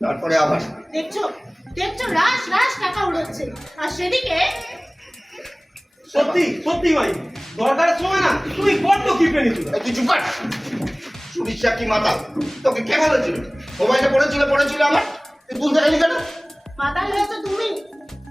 তারপরে আবার দেখছ? দেখছ? রাশ রাশ টাকা উড়োচ্ছে। আর সেদিকে সত্যি সত্যি ভাই দরকারের সময় না তুমি বড্ড কিপে নিতে এই তুই চুপ কর। চুরির চাকরি মাথা তোকে কে বলেছিল মোবাইলটা পড়েছিল পড়েছিল আমার? তুই তুলতে গেলি কেন? মাতাল হয়েছো তুমি?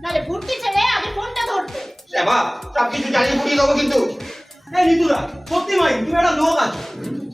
নালে ভর্তি ছেড়ে আগে ফোনটা ধরতে। শ্যামা সব কিছু জ্বালিয়ে পুড়িয়ে দেবো কিন্তু। এই নিতুরা সত্যি ভাই তুমি একটা লোক আছো।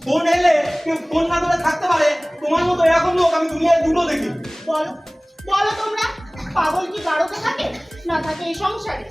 ফোন এলে কেউ ফোন না ধরে থাকতে পারে তোমার মতো এরকম লোক আমি দুনিয়ায় দুটো দেখি। বলো বলো তোমরা পাগল কি থাকে? না থাকে এই সংসারে।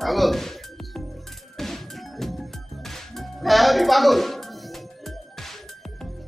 পাগল? হ্যাঁ আমি পাগল।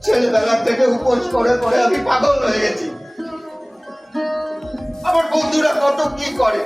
ছেলেবেলা থেকে উপোস করে করে আমি পাগল হয়ে গেছি। আমার বন্ধুরা কত কি করে?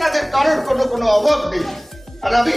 তাদের কারোর কোনো কোনো অভাব নেই। আর আমি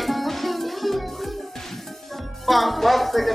বাপ বাপ থেকে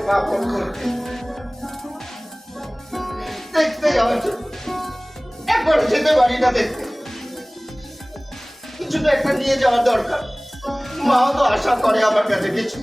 করে। আমার কাছে কিছু।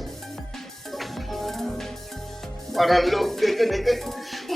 পাড়ার লোক দেখে দেখে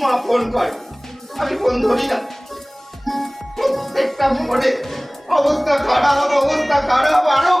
মা ফোন করে। আমি ফোন ধরি না। প্রত্যেকটা ফোনে অবস্থা খারাপ অবস্থা খারাপ, আরও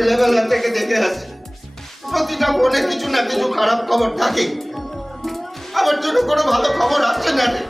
ছেলেবেলা থেকে দেখে আসি। প্রতিটা ফোনে কিছু না কিছু খারাপ খবর থাকে। আমার জন্য কোনো ভালো খবর আসছে না রে।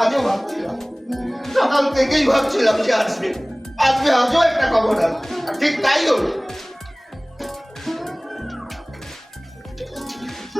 আজও ভাবছিলাম। সকাল থেকেই ভাবছিলাম যে আসবে। আসবে আজও একটা খবর আর ঠিক তাই হলো।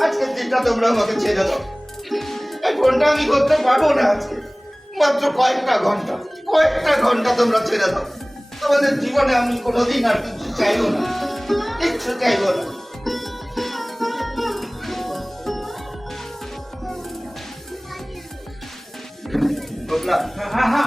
আজকের দিনটা তোমরা আমাকে ছেড়ে দাও। এই ফোনটা আমি করতে পারব না আজকে। মাত্র কয়েকটা ঘণ্টা। কয়েকটা ঘণ্টা তোমরা ছেড়ে দাও। তোমাদের জীবনে আমি কোনোদিন আর কিছু চাইব না। কিচ্ছু চাইব না। হ্যাঁ হ্যাঁ হ্যাঁ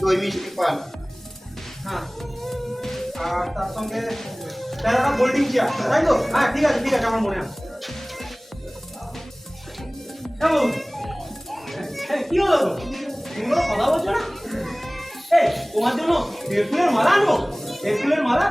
দই মিষ্টি পান। হ্যাঁ। আর তার সঙ্গে তেরোটা গোল্ডিং চেয়ার তাই তো? হ্যাঁ ঠিক আছে ঠিক আছে আমার মনে আছে। কি হলো? গো? তুমি কোনো কথা বলছো না? এই তোমার জন্য মালা আনব। মালা?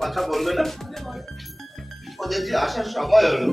কথা বলবে না? ওদের যে আসার সময় হলো।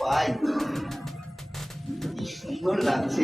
পাই। সুন্দর লাগছে।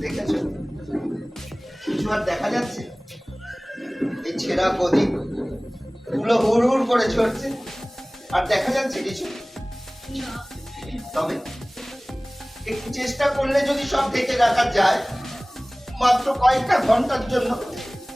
দেখেছ? কিছু আর দেখা যাচ্ছে? এই ছেঁড়া প্রদীপ। গুলো হুড় হুড় করে ঝরছে। আর দেখা যাচ্ছে কিছু? তবে একটু চেষ্টা করলে যদি সব ঢেকে রাখা যায়, মাত্র কয়েকটা ঘণ্টার জন্য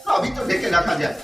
সবই তো ঢেকে রাখা যায়।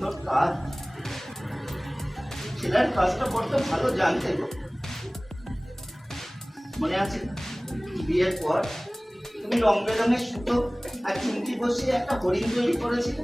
সুন্দর কাজ। ছেলের কাজটা করতে ভালো জানতে মনে আছে? বিয়ের পর তুমি রং বেরঙের সুতো আর চুমকি বসিয়ে একটা হরিণ তৈরি করেছিলে?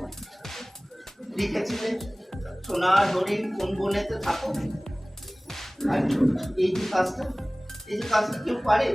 লিখেছিলে, সোনার হরিণ কোন বনেতে থাকো? আর এই যে কাজটা, এই যে কাজটা কেউ পারে?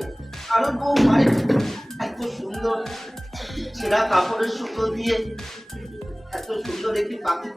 আরও বউ পারে। এত সুন্দর ছেঁড়া কাপড়ের সুতো দিয়ে এত সুন্দর একটি পাখি।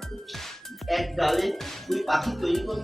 এক ডালে পাখি তৈরি করে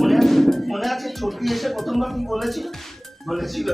মনে আছে? মনে আছে? ছোট্টি এসে প্রথমবার কি বলেছিল? বলেছিল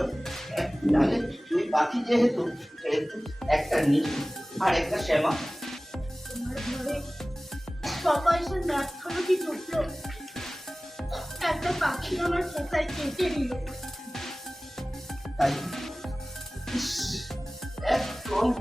পাখি যেহেতু সেহেতু একটা নীল আর একটা শ্যামা। কি একটা পাখি আমার কেটে তাই এক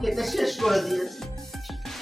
কেটে শেষ করে দিয়েছে।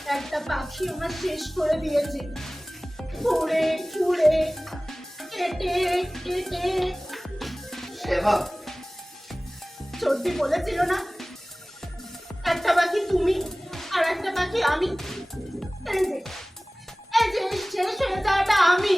একটা পাখি আমার শেষ করে দিয়েছে। ঘুরে ঘুরে কেটে কেটে। সেবা। চর্দি বলেছিল না? একটা পাখি তুমি আর একটা পাখি আমি। এই যে এই যে শেষ হয়ে যাওয়াটা আমি।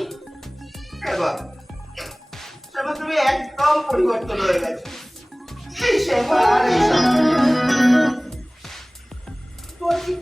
সেবা। সেবা তুমি একদম পরিবর্তন হয়ে গেছে। এই সেবা আর এই। বলছি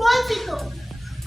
বলছি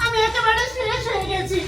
আমি একেবারে শেষ হয়ে গেছি।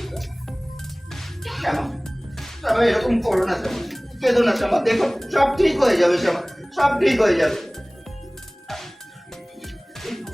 শ্যামা শ্যামা এরকম করো না শ্যামা কেঁদো না শ্যামা দেখো সব ঠিক হয়ে যাবে শ্যামা সব ঠিক হয়ে যাবে।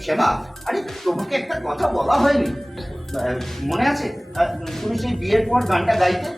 শ্যামা আরে তোমাকে একটা কথা বলা হয়নি। মনে আছে? তুমি সেই বিয়ের পর গানটা গাইতে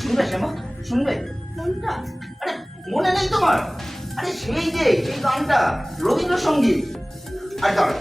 শুনবে শ্যামা? শুনবে? কোনটা? আরে মনে নেই তোমার। আরে সেই যে সেই গানটা রবীন্দ্রসঙ্গীত। আর দাঁড়াও।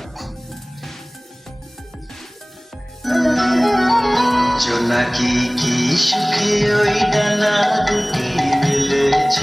জোনাকি কি সুখে ওই ডানা দুটি মিলেছ?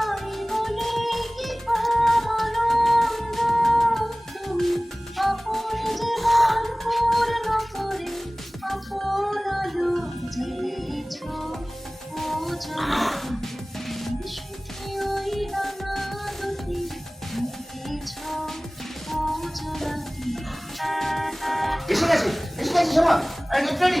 এসে গেছে এসে গেছে শ্যামা আরে গেট রেডি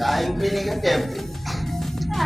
টাইম ক্লিনিকের ট্যাব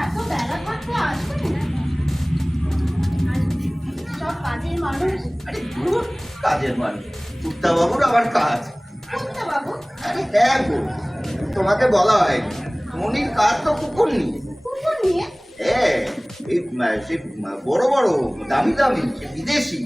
এত বেলা থাকতে আসবে সব কাজের মানুষ। আরে কাজের মানুষ। বাবুর আবার কাজ। বাবু আরে হ্যাঁ তোমাকে বলা হয়নি। মনির কাজ তো কুকুর নিয়ে। কুকুর নিয়ে? হ্যাঁ বড় বড় দামি দামি বিদেশি।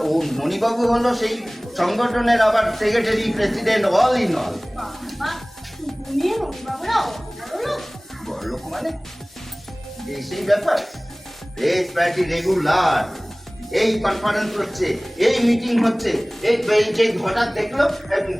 ও মণিবাবু হলো সেই সংগঠনের আবার secretary president all in all বড়লোক মানে এই সেই ব্যাপার। Race party regular. এই কনফারেন্স হচ্ছে এই মিটিং হচ্ছে এই যে হঠাৎ দেখল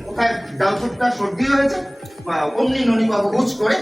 কোথায় ডালপুরটা সর্দি হয়েছে আহ, অমনি ননীবাবু হুচ করে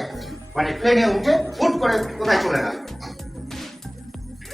মানে প্লেনে উঠে হুট করে কোথায় চলে গেল।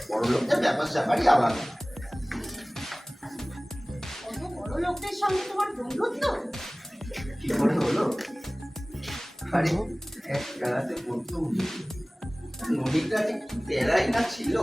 বড় লোকদের ব্যাপার স্যাপারই আলাদা। বড় সঙ্গে তোমার বন্ধুত্ব? কি করে হলো আরে এক জায়গাতে পড়তো নদীটা যে কি তেরাই না ছিল?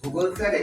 ভূগোল স্যারে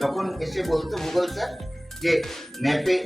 তখন এসে বলতো ভূগোল স্যার যে ম্যাপে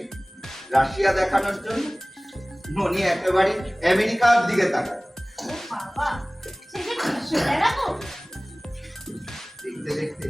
রাশিয়া দেখানোর জন্য ননি একেবারে আমেরিকার দিকে তাকায়। দেখতে দেখতে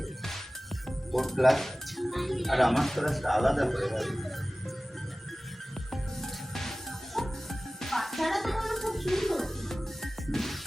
ওর ক্লাস আর আমার ক্লাসটা আলাদা হয়ে গেল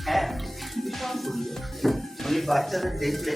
হ্যাঁ উনি বাচ্চাদের দেখলে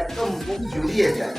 একদম মুখ জুড়িয়ে যায়।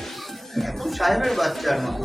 একদম সাহেবের বাচ্চার মতো।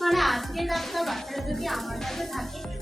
মানে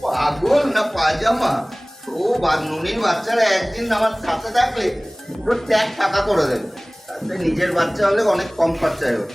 পাগল না পাজামা ও বা নুনির বাচ্চারা একদিন আমার সাথে থাকলে পুরো ট্যাগ টাকা করে দেবে। নিজের বাচ্চা হলে অনেক কম খরচায় হবে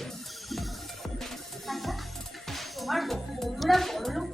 তোমার বন্ধুরা বড় লোক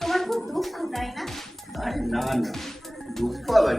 তোমার খুব দুঃখ তাই না? আরে না না। দুঃখ আবার?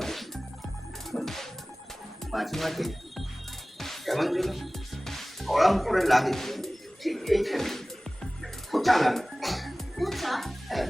মাঝে মাঝে কেমন যেন গরম করে লাগে। ঠিক এইখানে। খোঁচা লাগে খোঁচা? হ্যাঁ।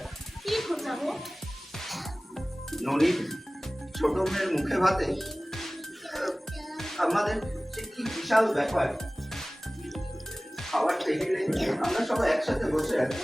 ননির ছোট মেয়ের মুখে ভাতে আমাদের কি বিশাল ব্যাপার খাবার টেবিলে আমরা সবাই একসাথে বসে আছি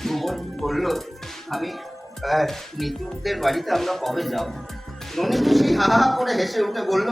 ভুবন বলল আমি নিতুদের বাড়িতে আমরা কবে যাব ননি সেই হা হা করে হেসে উঠে বলল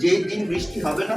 যেই দিন বৃষ্টি হবে না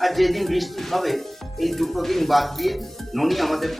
আর যেদিন বৃষ্টি হবে এই দুটো দিন বাদ দিয়ে ননি আমাদের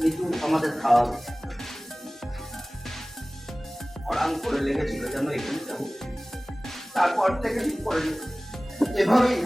নিতু আমাদের খাওয়াবে অরাম করে লেগেছিল যেন এখানে যাব তারপর থেকে ঠিক করেনি এভাবেই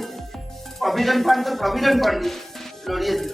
প্রভিডেন্ট ফান্ড তো প্রভিডেন্ট ফান্ডই লড়িয়ে দিল